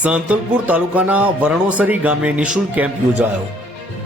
સાંતલપુર તાલુકાના વરણોસરી ગામે નિઃશુલ્ક કેમ્પ યોજાયો.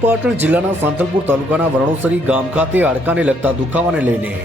પાટણ જિલ્લાના સાંતલપુર તાલુકાના વરણોસરી ગામ ખાતે હાડકાને લગતા દુખાવાને લઈને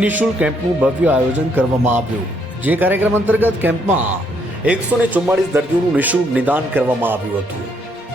નિઃશુલ્ક કેમ્પનું ભવ્ય આયોજન કરવામાં આવ્યું. જે કાર્યક્રમ અંતર્ગત કેમ્પમાં એકસો ને ચુમ્માળીસ દર્દીઓનું નિઃશુલ્ક નિદાન કરવામાં આવ્યું હતું.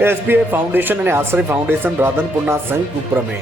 એસબીઆઈ ફાઉન્ડેશન અને આશ્રય ફાઉન્ડેશન રાધનપુરના સંયુક્ત ઉપક્રમે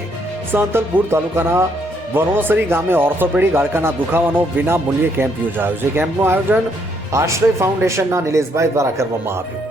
સાંતલપુર તાલુકાના વરણોસરી ગામે ઓર્થોપેડિક હાડકાના દુખાવાનો વિના મૂલ્યે કેમ્પ યોજાયો છે કેમ્પનું આયોજન આશ્રય ફાઉન્ડેશનના નિલેશભાઈ દ્વારા કરવામાં આવ્યું.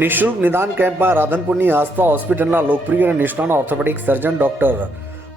નિઃશુલ્ક નિદાન કેમ્પમાં રાધનપુરની આસ્થા હોસ્પિટલના લોકપ્રિય અને નિષ્ણાત ઓર્થોપેડિક સર્જન ડોક્ટર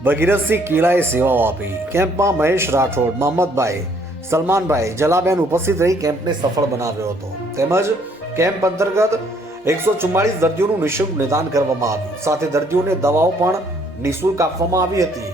ભગીરથસિંહ કિલાએ સેવાઓ આપી. કેમ્પમાં મહેશ રાઠોડ મોહમ્મદભાઈ સલમાનભાઈ, જલાબેન ઉપસ્થિત રહી કેમ્પને સફળ બનાવ્યો હતો. તેમજ કેમ્પ અંતર્ગત એકસો ચુમ્માળીસ દર્દીઓનું નિઃશુલ્ક નિદાન કરવામાં આવ્યું. સાથે દર્દીઓને દવાઓ પણ નિઃશુલ્ક આપવામાં આવી હતી.